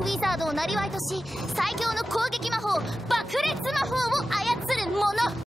ウィザードをなりわいとし最強の